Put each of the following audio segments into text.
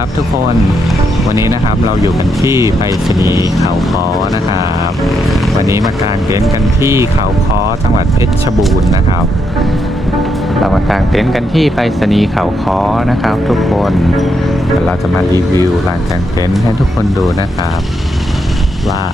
ครับทุกคนวันนี้นะครับเราอยู่กันที่ไปรษณีย์เขาค้อนะครับ วันนี้มากางเต็นท์กันที่เขาค้อจังหวัดเพชรบูรณ์นะครับ เรามากางเต็นท์กันที่ไปรษณีย์เขาค้อนะครับ ทุกคนเดี๋ยวเราจะมารีวิวลานกางเต็นท์ให้ทุกคนดูนะครับ ว่า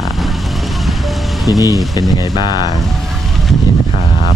ที่นี่เป็นยังไงบ้างนี่นะครับ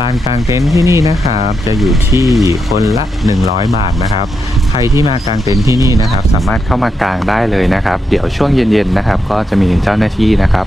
ลานกลางเต็นท์ที่นี่นะครับ จะอยู่ที่คนละ 100 บาทนะครับ ใครที่มากางเต็นท์ที่นี่นะครับ สามารถเข้ามากางได้เลยนะครับ เดี๋ยวช่วงเย็นๆนะครับ ก็จะมีเจ้าหน้าที่นะครับ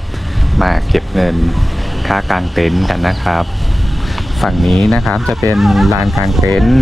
มาเก็บเงินค่ากางเต็นท์กันนะครับ ฝั่งนี้นะครับจะเป็นลานกลางเต็นท์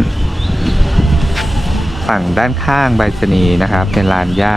ฝั่งด้านข้างใบชนีนะครับ เป็นลานหญ้า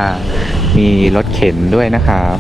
มีรถเข็นด้วยนะครับ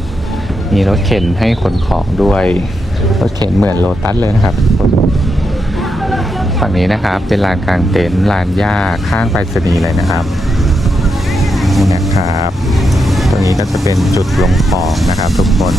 มีรถเข็นให้ขนของด้วยรถเข็นเหมือนโลตัสเลยนะครับ ฝั่งนี้นะครับ เป็นลานกลางเต็นท์ลานหญ้าข้างไปรษณีย์เลยนะครับนี่นะครับตรงนี้ก็จะเป็นจุดลงของนะครับทุกคน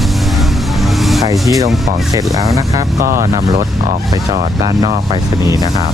ใครที่ลงของเสร็จแล้วนะครับ ก็นำรถออกไปจอดด้านนอกไปรษณีย์นะครับ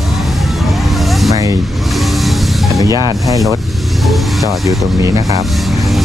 ไม่อนุญาตให้รถจอดอยู่ตรงนี้นะครับ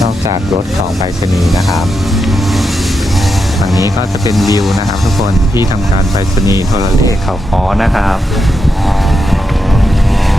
นอกจากรถของไปรษณีย์นะครับ ฝั่งนี้ก็จะเป็นวิวนะครับ ทุกคนที่ทำการไปรษณีย์โทรเลขเขาค้อนะครับ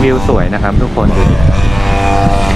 วิวสวยนะครับทุกคนดูดิ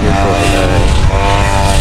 วิวสวยเลย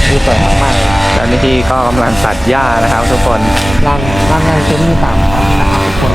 ดูสวยมากๆเลยเจ้าหน้าที่ก็กำลังตัดหญ้านะครับ ทุกคนร้านร้านงานเซ็นมีสามชั้นนะครับทุกคน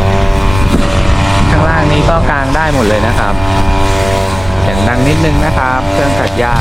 ข้างล่างนี้ก็กางได้หมดเลยนะครับเสียงดังนิดนึงนะครับเครื่องตัดหญ้า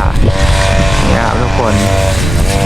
นี่ครับทุกคน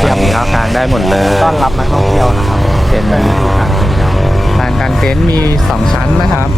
ฝั่งนี้ก็กางได้หมดเลยต้อนรับนักท่องเที่ยวนะครับ เป็นเป็นฤดูกาลเป็นแล้วลานกางเต็นท์มีสองชั้นนะครับ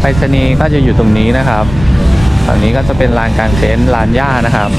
ไปรษณีย์ก็จะอยู่ตรงนี้นะครับฝั่งนี้ก็จะเป็นลานกางเต็นท์ลานหญ้านะครับ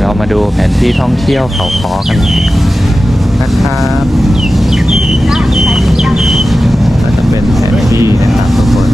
เรามาดูแผนที่ท่องเที่ยวเขาขอกันนะครับก็จะเป็นแผนที่นะครับทุกคน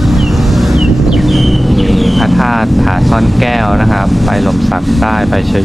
มีพระธาตุผาซ่อนแก้วนะครับ ไปหล่มสักได้ไปชัย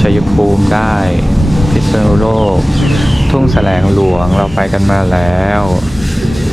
ชัยภูมิได้ พิษณุโลก ทุ่งแสลงหลวงเราไปกันมาแล้ว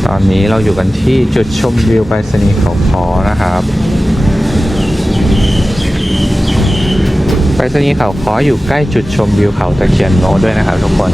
ตอนนี้เราอยู่กันที่จุดชมวิวไปรษณีย์เขาคอนะครับไปรษณีย์เขาคออยู่ใกล้จุดชมวิวเขาตะเคียนโนด้วยนะครับทุกคน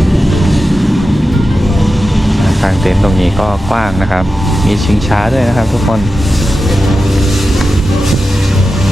ทางเต็นท์ตรงนี้ก็กว้างนะครับ มีชิงช้าด้วยนะครับทุกคน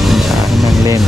ชิงช้าให้นั่งเล่น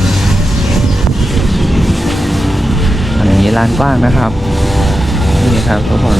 นี้ลานกว้างนะครับ นี่ครับทุกคน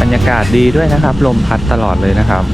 บรรยากาศดีด้วยนะครับ ลมพัดตลอดเลยนะครับ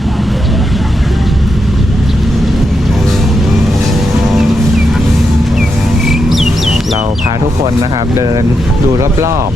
เราพาทุกคนนะครับ เดินดูรอบ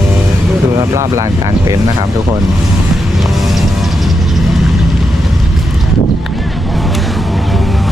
ๆดูรอบๆลานกลางเต็นท์นะครับ ทุกคน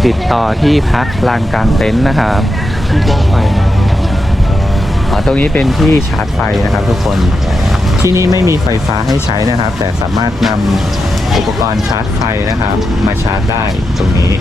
ติดต่อที่พักลานกลางเต็นท์นะครับที่ว่องไฟนะ อ๋อตรงนี้เป็นที่ชาร์จไฟนะครับ ทุกคนที่นี่ไม่มีไฟฟ้าให้ใช้นะครับ แต่สามารถนำอุปกรณ์ชาร์จไฟนะครับ มาชาร์จได้ตรงนี้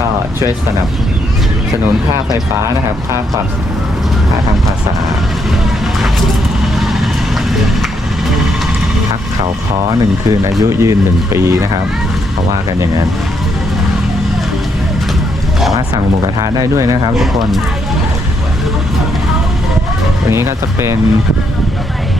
ก็ช่วยสนับสนุนค่าไฟฟ้านะครับค่าความค่าทางภาษาพักเขาคอหนึ่งคืนอายุยืนหนึ่งปีนะครับเขาว่ากันอย่างนั้นสามารถสั่งหมูกระทะได้ด้วยนะครับ ทุกคน ตรงนี้ก็จะเป็น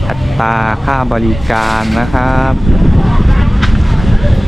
อัตราค่าบริการนะครับ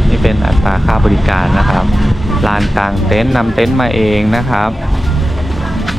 นี่เป็นอัตราค่าบริการนะครับลานกลางเต็นท์นำเต็นท์มาเองนะครับ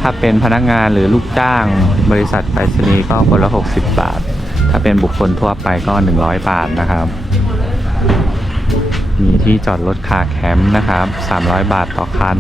ถ้าเป็นพนักงานหรือลูกจ้างบริษัทไปรษณีย์ก็คนละ 60 บาท ถ้าเป็นบุคคลทั่วไปก็ 100 บาทนะครับ มีที่จอดรถคาแคมป์นะครับ 300 บาทต่อคัน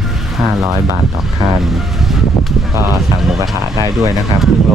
500 บาทต่อคัน ก็สั่งหมูกระทะได้ด้วยนะครับโล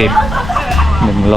250 1โล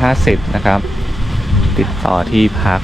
350 นะครับ ติดต่อที่พัก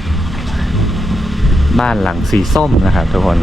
บ้านหลังสีส้มนะครับทุกคน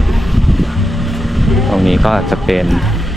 ตรงนี้ก็จะเป็น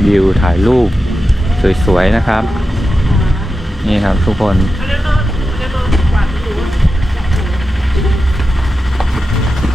วิวถ่ายรูปสวยๆนะครับ นี่ครับทุกคน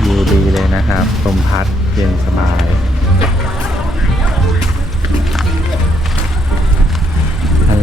วิวดีเลยนะครับลมพัดเย็นสบาย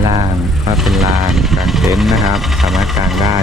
ล่างก็เป็นลานกางเต็นท์นะครับ สามารถกางได้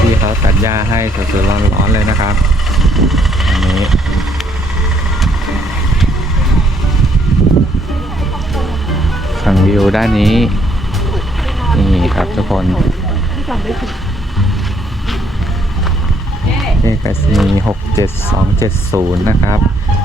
ที่เขาตัดหญ้าให้สดๆร้อนๆเลยนะครับอันนี้ฝั่งวิวด้านนี้ นี่ครับทุกคนเลขไปรษณีย์67270 นะครับ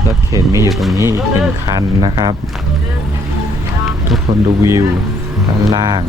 รถเข็นมีอยู่ตรงนี้อีกหนึ่งคันนะครับ ทุกคนดูวิว ด้านล่าง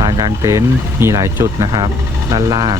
ลานกลางเต็นท์มีหลายจุดนะครับ ด้านล่าง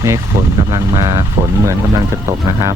เมฆฝนกำลังมาฝนเหมือนกำลังจะตกนะครับ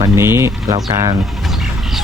วันนี้เรากาง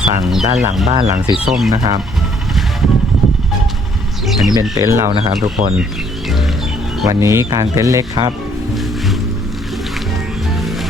ฝั่งด้านหลังบ้านหลังสีส้มนะครับ อันนี้เป็นเต็นท์เรานะครับ ทุกคน วันนี้กางเต็นท์เล็กครับ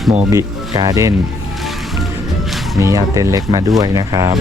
โมบิการ์เด้นมีเอาเต็นท์เล็กมาด้วยนะครับ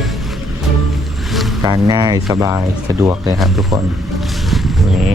กางง่ายสบายสะดวกเลยครับทุกคนนี่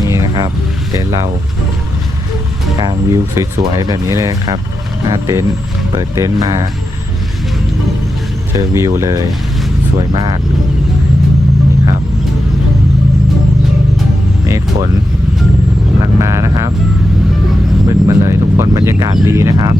นี่นะครับ เต็นท์เรากางวิวสวยๆแบบนี้เลยครับ หน้าเต็นท์เปิดเต็นท์มา เจอวิวเลย สวยมากครับเมฆฝนกำลังมานะครับบึ้นมาเลยทุกคนบรรยากาศดีนะครับ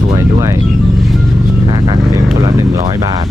สวยด้วย กางเต็นคนละหนึ่งร้อยบาท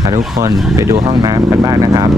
ค่ะทุกคนไปดูห้องน้ำกันบ้างนะครับ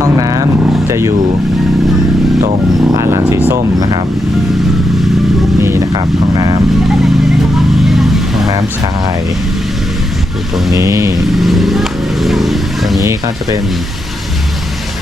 ห้องน้ำจะอยู่ตรงบ้านหลังสีส้มนะครับ นี่นะครับห้องน้ำห้องน้ำชายอยู่ตรงนี้ ตรงนี้ก็จะเป็น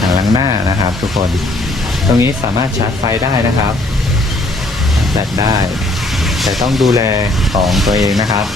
อ่างล้างหน้านะครับ ทุกคน ตรงนี้สามารถชาร์จไฟได้นะครับแบตได้ แต่ต้องดูแลของตัวเองนะครับ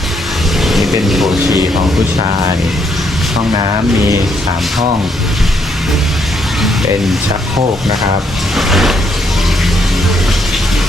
นี่เป็นโถฉี่ของผู้ชาย ห้องน้ำมีสามห้อง เป็นชักโครกนะครับ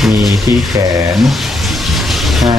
มีที่แขนให้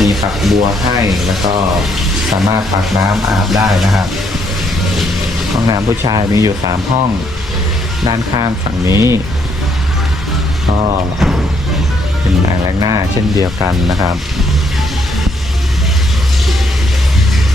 มีฝักบัวให้แล้วก็สามารถตักน้ำอาบได้นะครับ ห้องน้ำผู้ชายมีอยู่สามห้อง ด้านข้างฝั่งนี้ ก็เป็นอ่างล้างหน้าเช่นเดียวกันนะครับ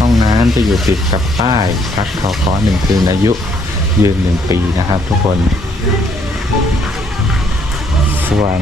ห้องน้ำจะอยู่ติดกับป้ายพักเขาคอหนึ่งคืนอายุยืนหนึ่งปีนะครับ ทุกคน ส่วน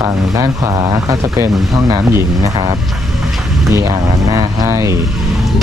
ฝั่งด้านขวาก็จะเป็นห้องน้ำหญิงนะครับ มีอ่างล้างหน้าให้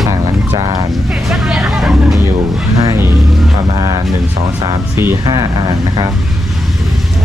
อ่างล้างจาน มีอยู่ให้ประมาณ 1 2 3 4 5 อ่างนะครับ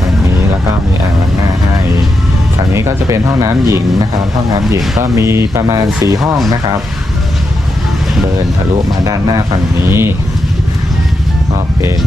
ฝั่งนี้แล้วก็มีอ่างล้างหน้าให้ฝั่งนี้ก็จะเป็นห้องน้ำหญิงนะครับ ห้องน้ำหญิงก็มีประมาณ 4 ห้องนะครับ เดินทะลุมาด้านหน้าฝั่งนี้ ก็เป็น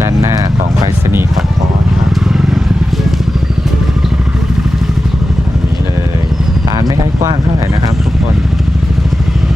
ด้านหน้าของไปรษณีย์ขอพรครับนี่เลยลานไม่ได้กว้างเท่าไหร่นะครับ ทุกคน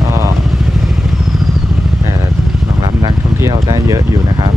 ก็แต่รองรับนักท่องเที่ยวได้เยอะอยู่นะครับ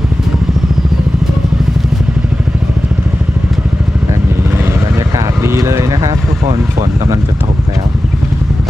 ด้านนี้บรรยากาศดีเลยนะครับ ทุกคนฝนกำลังจะตกแล้ว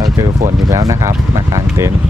เราเจอฝนอีกแล้วนะครับมากลางเต็นท์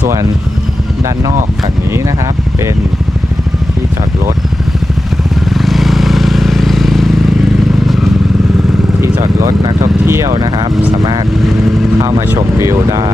ส่วนด้านนอกฝั่งนี้นะครับ เป็นที่จอดรถที่จอดรถนักท่องเที่ยวนะครับ สามารถเข้ามาชมวิวได้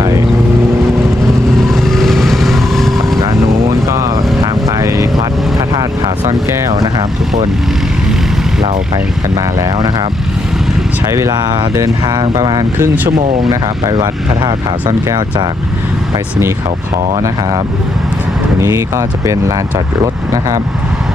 ฝั่งด้านนู้นก็ทางไปวัดพระธาตุผาซ่อนแก้วนะครับ ทุกคนเราไปกันมาแล้วนะครับ ใช้เวลาเดินทางประมาณครึ่งชั่วโมงนะครับ ไปวัดพระธาตุผาซ่อนแก้วจากไปรษณีย์เขาคอนะครับตรงนี้ก็จะเป็นลานจอดรถนะครับ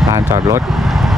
ลานจอดรถ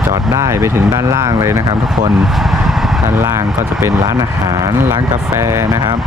จอดได้ไปถึงด้านล่างเลยนะครับ ทุกคนด้านล่างก็จะเป็นร้านอาหารร้านกาแฟนะครับ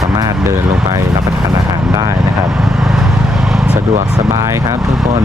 สามารถเดินลงไปรับประทานอาหารได้นะครับ สะดวกสบายครับทุกคน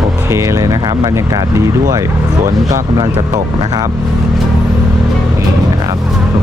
โอเคเลยนะครับ บรรยากาศดีด้วยฝนก็กำลังจะตกนะครับ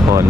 คน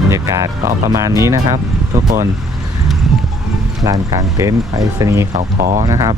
บรรยากาศก็ประมาณนี้นะครับ ทุกคนลานกลางเต็นท์ไปรษณีย์เขาคอนะครับ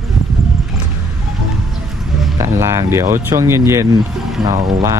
ด้านล่างเดี๋ยวช่วงเย็นๆเราว่า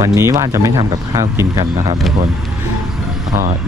วันนี้ว่านจะไม่ทำกับข้าวกินกันนะครับ ทุกคน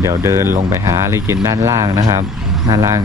เดี๋ยวเดินลงไปหาอะไรกินด้านล่างนะครับ ด้านล่าง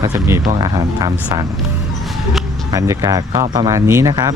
ก็จะมีพวกอาหารตามสั่ง บรรยากาศก็ประมาณนี้นะครับ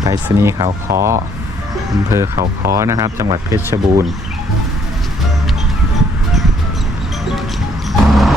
ไปรษณีเขาค้ออำเภอเขาค้อนะครับ จังหวัดเพชรบูรณ์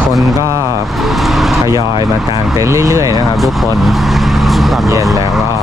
คนก็ทยอยมากางเต็นท์เรื่อยๆนะครับ ทุกคนความเย็นแล้วก็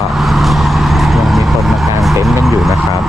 ยังมีคนมากางเต็นท์กันอยู่นะครับ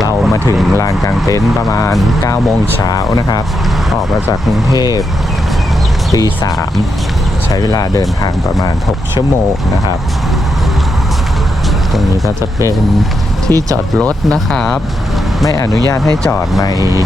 เรามาถึงลานกางเต็นท์ประมาณ9โมงเช้านะครับ ออกมาจากกรุงเทพตีสาม ใช้เวลาเดินทางประมาณ 6 ชั่วโมงนะครับ ตรงนี้ก็จะเป็นที่จอดรถนะครับ ไม่อนุญาตให้จอดใน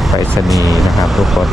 ไปรษณีย์นะครับ ทุกคน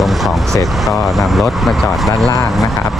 ลงของเสร็จก็นำรถมาจอดด้านล่างนะครับ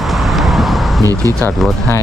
มีที่จอดรถให้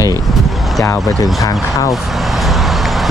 ยาวไปถึงทางเข้า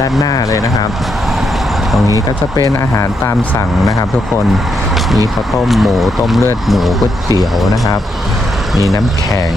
ด้านหน้าเลยนะครับ ตรงนี้ก็จะเป็นอาหารตามสั่งนะครับ ทุกคนมีข้าวต้มหมูต้มเลือดหมูก๋วยเตี๋ยวนะครับ มีน้ำแข็ง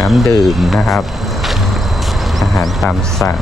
น้ำดื่มนะครับ อาหารตามสั่ง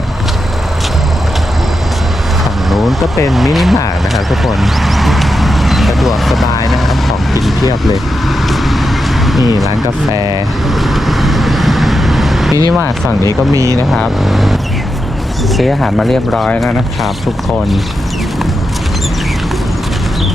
ฝั่งนู้นก็เป็นมินิมาร์ทนะครับ ทุกคนสะดวกสบายนะครับของกินเพียบเลย นี่ร้านกาแฟมินิมาร์ทฝั่งนี้ก็มีนะครับซื้ออาหารมาเรียบร้อยแล้วนะครับ ทุกคน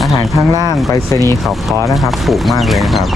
อาหารข้างล่างไปรษณีย์เขาคอนะครับ ถูกมากเลยครับ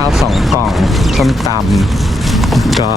ข้าวสองกล่องส้มตำก็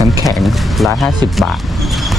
น้ำแข็งร้อยห้าสิบบาท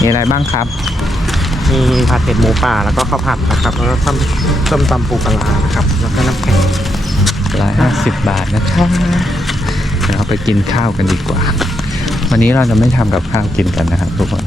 มีอะไรบ้างครับ มีผัดเผ็ดหมูป่าแล้วก็ข้าวผัดนะครับ แล้วก็ส้มส้มตำปูปลาร้านะครับ แล้วก็น้ำแข็งร้อยห้าสิบบาทนะครับเดี๋ยวเราไปกินข้าวกันดีกว่า วันนี้เราจะไม่ทำกับข้าวกินกันนะครับทุกคน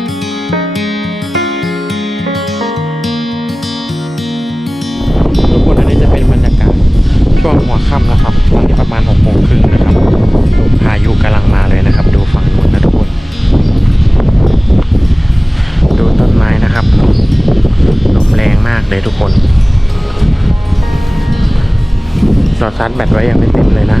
จอดชาร์จแบตไว้ยังไม่เต็มเลยนะ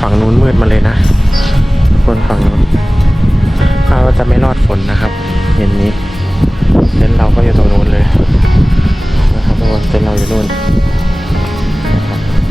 ฝั่งนู้นมืดมาเลยนะคนฝั่งนู้นคาดว่าจะไม่รอดฝนนะครับเย็นนี้เต็นท์เราก็อยู่ตรงนู้นเลยนะครับทุกคนเต็นท์เราอยู่นู่น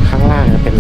ข้างล่างจะเป็น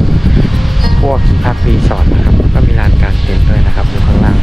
พวกที่พักรีสอร์ทนะครับแล้วก็มีลานกลางเต็นท์ด้วยนะครับอยู่ข้างล่าง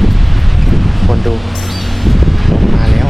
คนดูลงมาแล้ว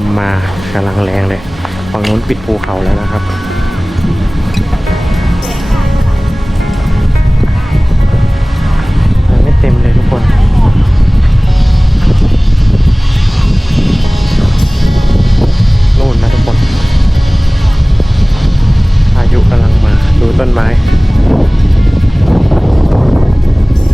มมากำลังแรงเลยฝั่งนู้นปิดภูเขาแล้วนะครับ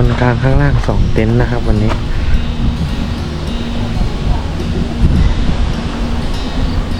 คนกลางข้างล่างสองเต็นท์นะครับ วันนี้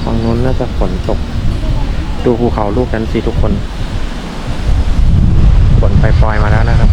ฝั่งนู้นน่าจะฝนตก ดูภูเขาลูกนั้นสิทุกคน ฝนปล่อยๆมาแล้วนะครับ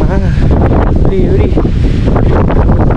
มาดีดูดิ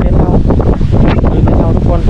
เล่นเราดูเล่นเราทุกคน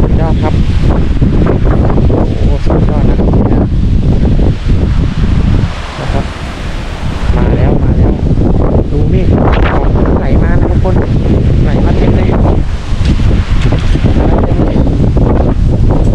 สุดยอดครับ โอ้สุดยอดนะครับเนี่ยนะครับ มาแล้วมาแล้ว ดูเมฆไหลมานะทุกคน ไหลมาเต็มเลย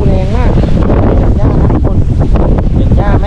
แรงมากเห็นหญ้านะทุกคนเห็นหญ้าไหม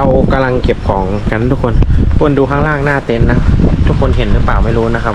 เรากำลังเก็บของกันทุกคนทุกคนดูข้างล่างหน้าเต็นท์นะทุกคนเห็นหรือเปล่าไม่รู้นะครับ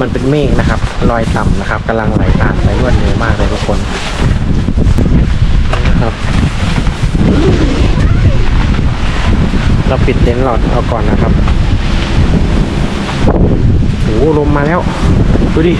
มันเป็นเมฆนะครับลอยต่ำนะครับกำลังไหลผ่านไปรวดเร็วมากเลยทุกคนนี่นะครับ เราปิดเต็นท์เราเอาก่อนนะครับโอ้ลมมาแล้ว ดูดิ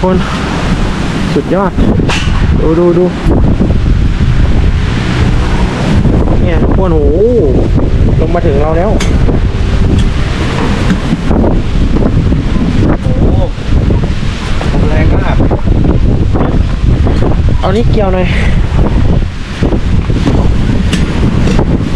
คนสุดยอด ดูดูดู เนี่ยทุกคนโอ้โหลงมาถึงเราแล้วโอ้ลมแรงมาก เอานี้เกี่ยวหน่อย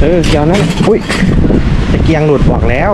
เออ เกี่ยวนั่นอุ้ย จะเกียงหลุดบอกแล้ว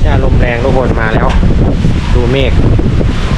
เนี่ลมแรงทุกคนมาแล้ว ดูเมฆ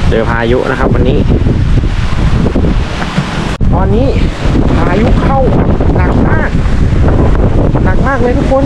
เจอพายุนะครับวันนี้ ตอนนี้พายุเข้า มากหนักมากเลยทุกคน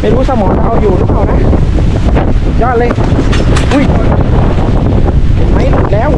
ไม่รู้สมองจะเอาอยู่หรือเปล่านะยอดเลย อุ้ยเห็นไหมหลุดแล้ว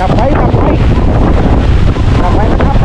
ดับไฟดับไฟดับไฟนะครับ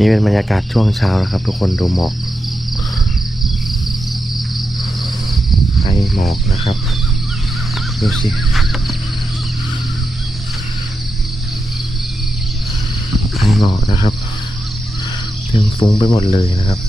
นี่เป็นบรรยากาศช่วงเช้านะครับ ทุกคนดูหมอกไอหมอกนะครับ ดูสิไอหมอกนะครับเต็มฟุ้งไปหมดเลยนะครับ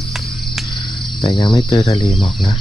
แต่ยังไม่เจอทะเลหมอกนะ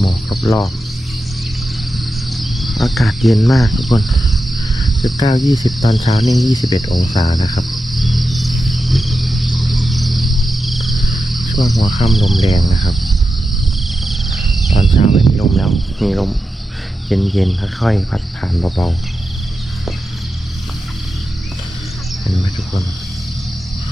หมอกรอบๆากาศเย็นมากทุกคน 19 20 ตอนเช้านี่21 องศานะครับ ช่วงหัวค่ำลมแรงนะครับ ตอนเช้าไม่มีลมแล้ว มีลมเย็นๆค่อยๆพัดผ่านเบาๆ เห็นไหมทุกคน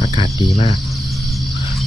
อากาศดีมาก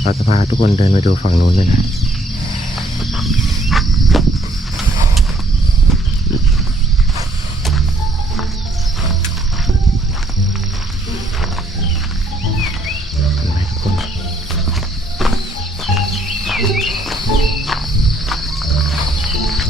เราจะพาทุกคนเดินไปดูฝั่งนู้นเลยนะ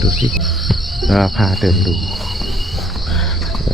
ดูสิเราพาเดินดู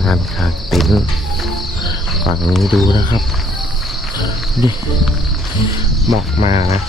ลานคางต็นท์ฝั่งนี้ดูนะครับดิ หมอกมานะ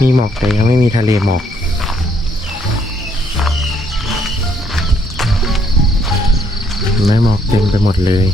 มีหมอกแต่ยังไม่มีทะเลหมอกเห็นไหมอกเต็มไปหมดเลย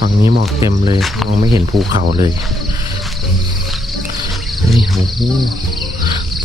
ฝั่งนี้หมอกเต็มเลยมองไม่เห็นภูเขาเลยนี่โอ้โห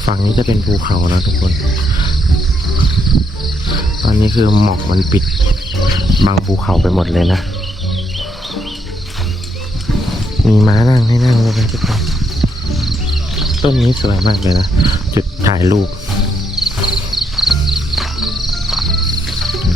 ฝั่งนี้จะเป็นภูเขานะทุกคน นนี้คือหมอกมันปิดบังภูเขาไปหมดเลยนะ มีม้านั่งให้นั่งเลยทุกคนต้นนี้สวยมากเลยนะ จุดถ่ายรูป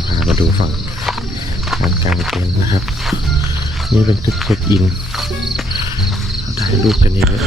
พามาดูฝั่งการกางเต็นท์นะครับ นี่เป็นจุดเช็คอินถ่ายรูปกันเยอะ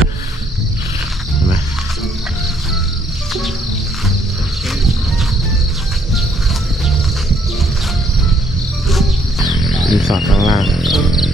รีสอร์ทข้างล่างนะ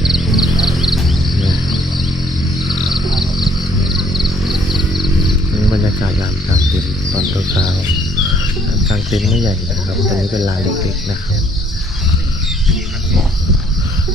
ากาศยามกลางเต็นตอนเช้าๆลานกลางเต็นท์ไม่ใหญ่นะครับตรงนี้เป็นลานเล็กๆนะครับ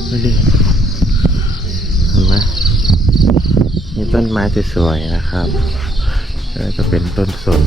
ดูดิเห็นไหมมีต้นไม้สวยๆนะครับแล้วก็เป็นต้นสน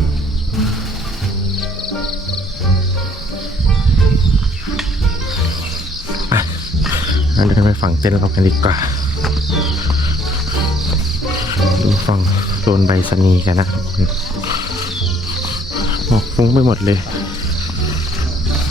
เราเดินไปฝั่งเต็นท์เรากันดีกว่า ดูฝั่งโซนใบสนีกันนะหมอกฟุ้งไปหมดเลย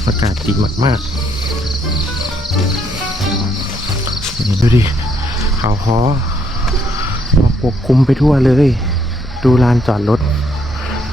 อากาศดีมากๆ ดูดิเขาฮอหมอกปกคลุมไปทั่วเลย ดูลานจอดรถ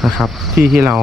นะครับ ที่ที่เรา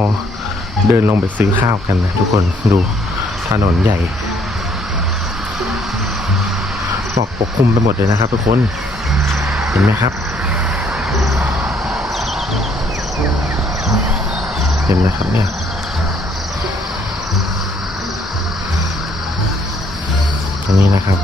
เดินลงไปซื้อข้าวกันนะทุกคนดูถนนใหญ่ หมอกปกคลุมไปหมดเลยนะครับทุกคน เห็นไหมครับ เห็นไหมครับเนี่ยตรงนี้นะครับ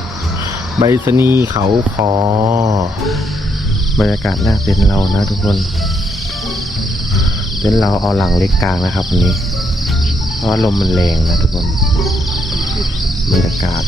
ใบสนีเขาคอบรรยากาศหน้าเต็นเรานะทุกคน เต็นเราเอาหลังเล็กกลางนะครับวันนี้เพราะลมมันแรงนะทุกคนบรรยากาศ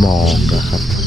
หมอกนะครับ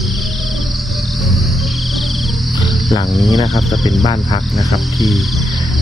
หลังนี้นะครับจะเป็นบ้านพักนะครับที่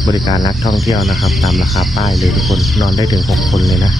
บริการนักท่องเที่ยวนะครับ ตามราคาป้ายเลยทุกคนนอนได้ถึง 6 คนเลยนะ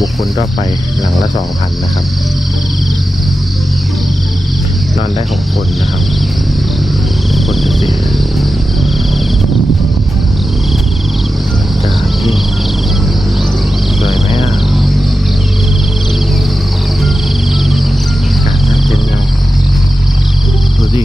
บุคคลก็ไปหลังละ 2,000 นะครับ นอนได้ 6 คนนะครับ คนดูสิบรรยากาศที่สวยไหมอะอากาศน่าเจ็นเงาดูดิ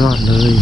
ยอดเลย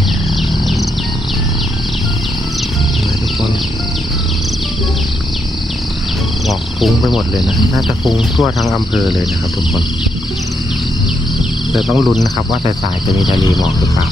เห็นไหมทุกคนหมอกฟุ้งไปหมดเลยนะ น่าจะฟุ้งทั่วทั้งอำเภอเลยนะครับ ทุกคน แต่ต้องลุ้นนะครับ ว่าสายๆจะมีทะเลหมอกหรือเปล่า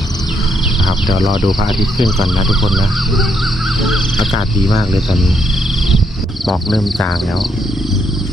นะครับ เดี๋ยวรอดูพระอาทิตย์ขึ้นก่อนนะทุกคนนะ อากาศดีมากเลยตอนนี้หมอกเริ่มจางแล้ว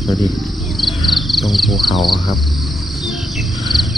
ดูดิ ตรงภูเขาครับ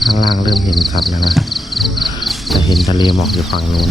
ข้างล่างเริ่มเห็นชัดแล้วนะ จะเห็นทะเลหมอกอยู่ฝั่งนู้นน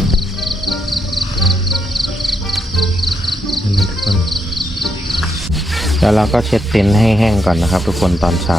ไหมทุกคนแล้วเราก็เช็ดเต็นท์ให้แห้งก่อนนะครับ ทุกคนตอนเช้า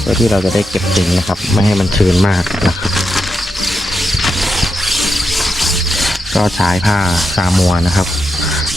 เพื่อที่เราจะได้เก็บเต็นท์นะครับ ไม่ให้มันชื้นมากนะครับก็ใช้ผ้าซามัวนะครับ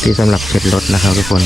ที่สำหรับเช็ดรถนะครับ ทุกคน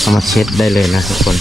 เอามาเช็ดได้เลยนะทุกคน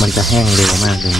มันจะแห้งเร็วมากเลย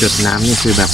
จุดน้ำนี่คือแบบ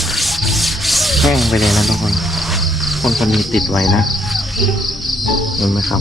แห้งไปเลยนะทุกคนคนคนนี้ติดไว้นะเห็นไหมครับ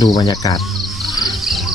ดูบรรยากาศ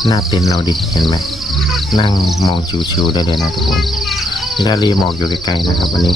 หน้าเต็นท์เราดิเห็นไหมนั่งมองชิวๆได้เลยนะทุกคนทะเลหมอกอยู่ไกลๆนะครับ วันนี้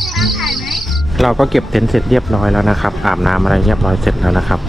เราก็เก็บเต็นท์เสร็จเรียบร้อยแล้วนะครับ อาบน้ำอะไรเรียบร้อยเสร็จแล้วนะครับ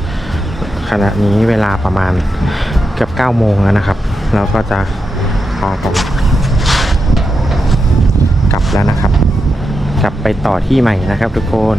ขณะนี้เวลาประมาณเกือบเก้าโมงแล้วนะครับ เราก็จะพากันกลับแล้วนะครับ กลับไปต่อที่ใหม่นะครับทุกคน